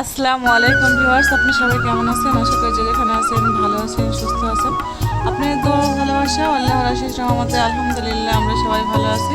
আসসালামু আলাইকুম ভিউয়ার্স, আপনি সবাই কেমন আছেন? আশা করি যেখানে আছেন ভালো আছেন, সুস্থ আছেন। আপনি দোয়া ভালোবাসা, আল্লাহর আশিস রহমতে আলহামদুলিল্লাহ, আমরা সবাই ভালো আছি।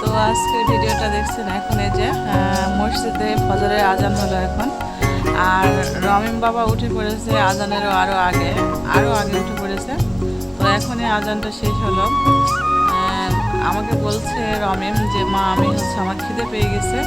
তো আজকের ভিডিওটা দেখছেন এখন এই যে মসজিদে ফজরের আজান হলো এখন। আর রমিম বাবা উঠে পড়েছে আজানেরও আরও আগে আরও আগে উঠে পড়েছে। তো এখনই আজানটা শেষ হলো। আমাকে বলছে রমেন যে, মা, আমি হচ্ছে আমার খিদে পেয়ে গেছে।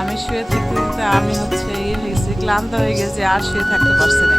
আমি শুয়ে থাকতে থাকতে আমি হচ্ছে ইয়ে হয়ে গেছি, ক্লান্ত হয়ে গেছি, আর শুয়ে থাকতে পারছি না।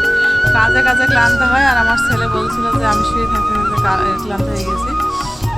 কাজে কাজে ক্লান্ত হয়, আর আমার ছেলে বলছিল যে, আমি শুয়ে থাকতে থাকতে ক্লান্ত হয়ে গেছি।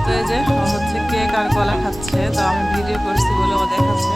তো এই যে হচ্ছে কেক আর কলা খাচ্ছে, তো আমি ভিডিও করছি বলে ও দেখাচ্ছে।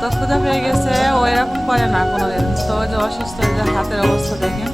তো ক্ষুধা পেয়ে গেছে, ও এরকম করে না কোনো দিন তো যে অসুস্থ হয়ে যে হাতের অবস্থা দেখে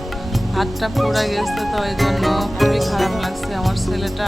হাতটা পুড়ে গেছে তো এই জন্য খুবই খারাপ লাগছে আমার ছেলেটা।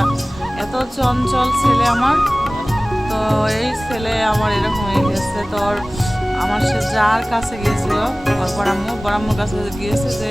এত চঞ্চল ছেলে আমার। তো এই ছেলে আমার এরকম হয়ে গেছে। তো আমার সে যার কাছে গিয়েছিল বড়াম্মু, বড়াম্মুর কাছে গিয়েছে যে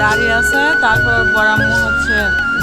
দাঁড়িয়ে আছে, তারপর বড়াম্মু হচ্ছে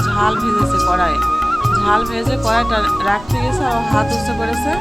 ঝাল ভেজেছে কড়াই ঝাল ভেজে কড়াইটা রাখতে গেছে আর হাত উঁচু করেছে।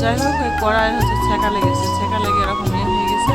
যাই হোক, ওই কড়াই হচ্ছে ছেঁকা লেগেছে। ছেঁকা লেগে এরকম ইয়ে হয়ে গেছে।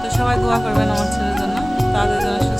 তো সবাই দোয়া করবেন আমার ছেলের জন্য। তাদের জন্য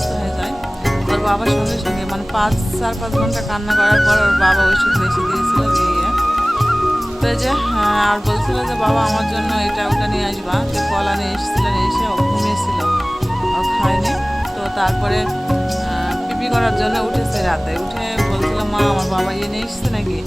বাবার সঙ্গে সঙ্গে মানে পাঁচ চার পাঁচ ঘণ্টা কান্না করার পর ওর বাবা ওষুধ বেশি দিয়েছিল দিয়ে তো এই যে হ্যাঁ, আর বলছিল যে বাবা আমার জন্য এটা ওটা নিয়ে আসবা। তো কলা নিয়ে এসেছিলেন এসে ও ঘুমিয়েছিল। ও খায়নি। তো তারপরে পিপি করার জন্য উঠেছে রাতে। উঠে বলছিল মা আমার বাবা ইয়ে নিয়ে এসছে নাকি?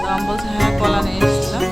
তো আমি বলছি হ্যাঁ কলা নিয়ে এসেছিলাম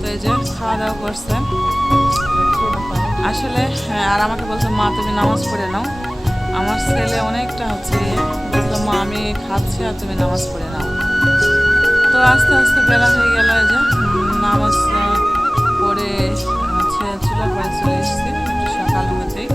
তো এই যে খাওয়া দাওয়া করছে। আসলে হ্যাঁ, আর আমাকে বলছে মা তুমি নামাজ পড়ে নাও। আমার ছেলে অনেকটা হচ্ছে। মা, আমি খাচ্ছি আর তুমি নামাজ পড়ে নাও। তো আস্তে আস্তে বেলা হয়ে গেল যে, নামাজ পড়ে হচ্ছে চুলা পরে চলে এসেছি সকাল হতেই।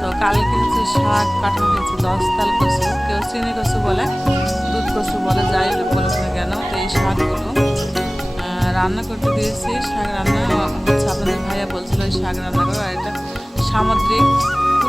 তো কালকে হচ্ছে শাক কাটা হয়েছে, দশ তাল কচু। কেউ চিনি কচু বলে, দুধ কচু বলে, যাই বলুক না কেন, তো এই শাকগুলো রান্না করতে দিয়েছি। শাক রান্না, হচ্ছে আপনাদের ভাইয়া বলছিল শাক রান্না করো। আর এটা সামুদ্রিক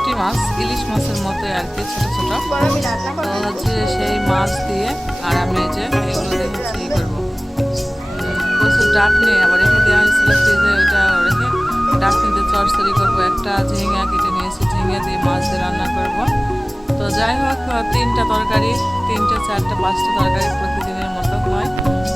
পুঁটি মাছ ইলিশ মাছের মতো আর কি ছোটো ছোটো। তো হচ্ছে সেই মাছ দিয়ে আর আমি এই যে এগুলো দিয়ে হচ্ছে ই করব। প্রচুর ডাকনি আবার রেখে দেওয়া হয়েছিল ফ্রিজে ওইটা রেখে ডাকনিতে চরচড়ি করব একটা ঝিঙা কেটে নিয়েছি ঝিঙে দিয়ে মাছ দিয়ে রান্না করব। তো যাই হোক তিনটা তরকারি তিনটে চারটে পাঁচটা তরকারি প্রতিদিনের মতো হয়।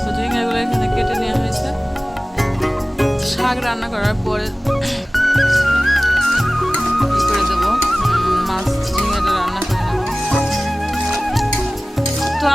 তো ঝিঙাগুলো এখানে কেটে নেওয়া হয়েছে। শাক রান্না করার পরে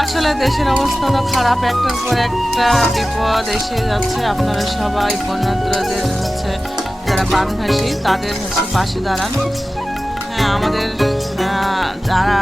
আসলে দেশের অবস্থা তো খারাপ একটার পর একটা বিপদ এসে যাচ্ছে। আপনারা সবাই বন্যাদ্রদের হচ্ছে যারা বানভাসী তাদের হচ্ছে পাশে দাঁড়ান। হ্যাঁ আমাদের যারা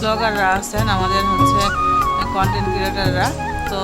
ব্লগাররা আছেন, আমাদের হচ্ছে কন্টেন্ট ক্রিয়েটাররা তো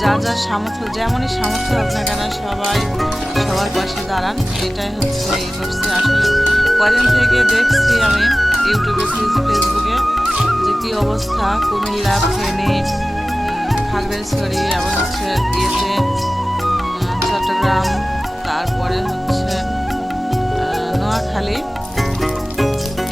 যার যার সামর্থ্য, যেমনই সামর্থ্য হোক না কেন সবাই সবার পাশে দাঁড়ান। এটাই হচ্ছে এই করছি। আসলে কদিন থেকে দেখছি আমি ইউটিউবে ফেসবুকে যে কি অবস্থা কুমিল্লা ফেনী খাগড়াছড়ি আবার হচ্ছে ইয়েতে চট্টগ্রাম, তারপরে হচ্ছে নোয়াখালী।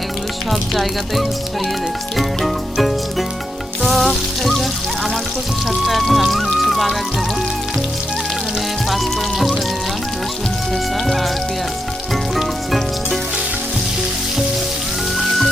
এগুলো সব জায়গাতেই হচ্ছে ইয়ে দেখছি। তো এই যে আমার কচু শাকটা এখন আমি হচ্ছে বাগার দেবো। এখানে পাঁচ করে মশলা দিলাম, রসুন ছেঁচা আর পেঁয়াজ দিয়েছি।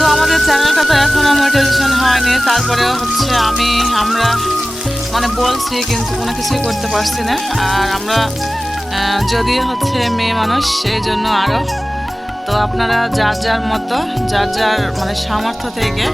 তো আমাদের চ্যানেলটা তো এখনও মোটিভেশন হয়নি, তারপরে হচ্ছে আমি, আমরা মানে বলছি কিন্তু কোনো কিছুই করতে পারছি না। আর আমরা যদিও হচ্ছে মেয়ে মানুষ, সেই জন্য আরও তো আপনারা যার যার মতো, যার যার মানে সামর্থ্য থেকে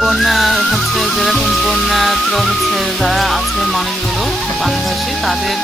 বন্যা হচ্ছে, যেরকম বন্যাত্র হচ্ছে, যারা আছে মানুষগুলো বাংলাভাষী তাদের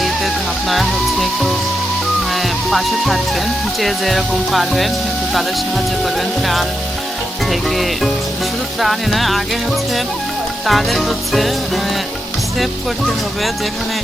ইয়েতে আপনারা হচ্ছে একটু পাশে থাকবেন, যে যেরকম পারবেন একটু তাদের সাহায্য করবেন, ত্রাণ থেকে। শুধু ত্রাণই নয়, আগে হচ্ছে তাদের হচ্ছে সেভ করতে হবে, যেখানে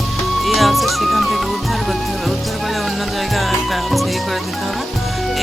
ইয়ে আছে সেখান থেকে উদ্ধার করতে হবে। উদ্ধার করে অন্য জায়গায় একটা হচ্ছে ই করে দিতে হবে।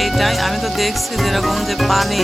এইটাই, আমি তো দেখছি যেরকম যে পানি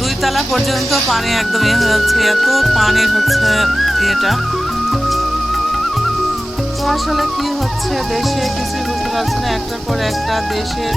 দুই তলা পর্যন্ত পানি একদম ইয়ে হয়ে যাচ্ছে, এত পানির হচ্ছে ইয়েটা। তো আসলে কি হচ্ছে, দেশে কিছু পারছি না একটার পর একটা দেশের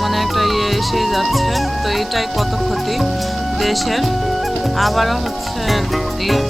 মানে একটা ইয়ে এসেই যাচ্ছে। তো এটাই কত ক্ষতি দেশের। আবারও হচ্ছে ইয়ে।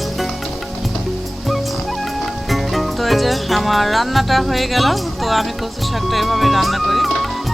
তো এই যে আমার রান্নাটা হয়ে গেল, তো আমি কচু শাকটা এভাবে রান্না করি।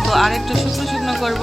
তো আর একটু শুকনো শুকনো করব,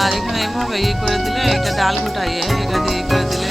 আর এখানে এভাবে ইয়ে করে দিলে, এটা ডাল গোটা ঘুটাইয়ে এটা দিয়ে ইয়ে করে দিলে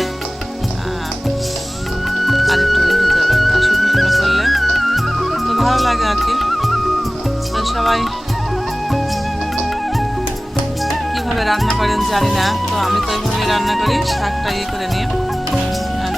আর একটু ইয়ে যাবে। আর শুকনো শুকনো করলে, তো ভালো লাগে আর কি। সবাই। কীভাবে রান্না করেন জানি না, তো আমি তো এইভাবে রান্না করি, শাকটা ইয়ে করে নিয়ে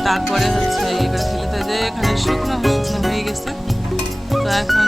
তারপরে হচ্ছে ইয়ে করে তো যে এখানে শুকনো শুকনো হয়ে গেছে, তো এখন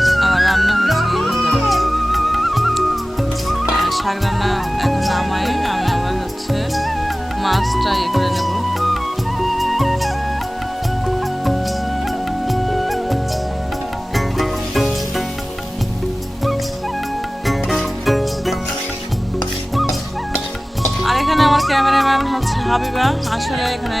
হাবিবা, আসলে এখানে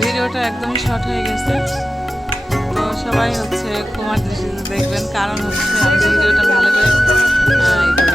ভিডিওটা একদমই শর্ট হয়ে গেছে। তো সবাই হচ্ছে কুমার দৃষ্টিতে দেখবেন, কারণ হচ্ছে ভিডিওটা ভালো করে।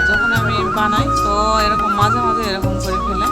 যখন আমি বানাই, তো এরকম মাঝে মাঝে এরকম করে ফেলে।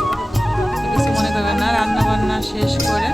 কিছু মনে করবেন না রান্না বান্না শেষ করে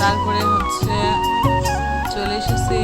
তারপরে হচ্ছে চলে এসেছি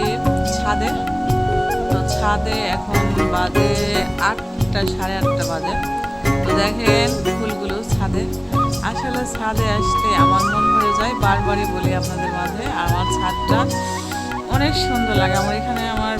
ছাদে। তো ছাদে এখন বাজে আটটা, সাড়ে আটটা বাজে। তো দেখেন ফুলগুলো ছাদে। আসলে ছাদে আসতে আমার মন ভরে যায় বারবারই বলি আপনাদের মাঝে আমার ছাদটা অনেক সুন্দর লাগে। আমার এখানে আমার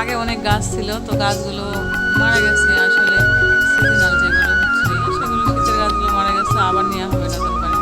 আগে অনেক গাছ ছিল, তো গাছগুলো মারা গেছে আসলে সিজনাল যেগুলো হচ্ছে, সেগুলো শীতের গাছগুলো মারা গেছে, আবার নেওয়া হবে না করে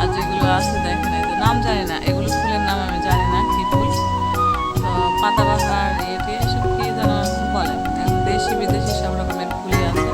আর যেগুলো আছে দেখেন, এই যে নাম জানি না, এগুলো ফুলের নাম আমি জানি না, কি ফুল? তো পাতাবাহার ইয়েতে এসব কি যেন বলে দেশি বিদেশি সব রকমের ফুলই আছে।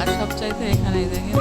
আর সবচাইতে এখানে দেখেন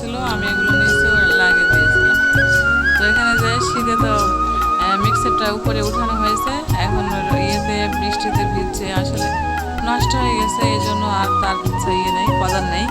গেছিল আমি এগুলো নিচেও লাগিয়ে দিয়েছিলাম। তো এখানে যে শীতে তো মিক্সারটা উপরে উঠানো হয়েছে এখন ইয়েতে বৃষ্টিতে ভিজছে আসলে নষ্ট হয়ে গেছে এই জন্য আর তার ইয়ে নেই পদার নেই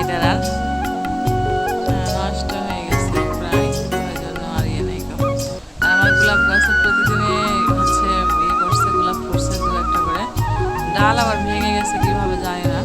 এটার আর হ্যাঁ, নষ্ট হয়ে গেছে প্রায় জন্য আর ইয়ে নেই। আর আমার গোলাপ গাছে প্রতিদিনে হচ্ছে ইয়ে করছে গোলাপ ফুটছে দু একটা করে। ডাল আবার ভেঙে গেছে কীভাবে জানি না।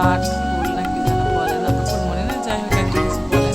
পাট ফুল নাকি যেন বলে না তো মনে নেই যাই হোক একটা কিছু বলে।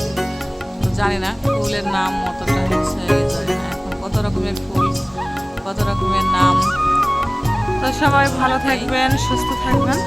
তো জানি না, ফুলের নাম অতটা হচ্ছে জানি না। এখন কত রকমের ফুল, কত রকমের নাম। তো সবাই ভালো থাকবেন, সুস্থ থাকবেন।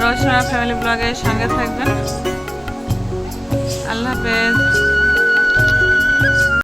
রহস্যময় ফ্যামিলি ব্লগের সঙ্গে থাকবেন। আল্লাহ হাফেজ।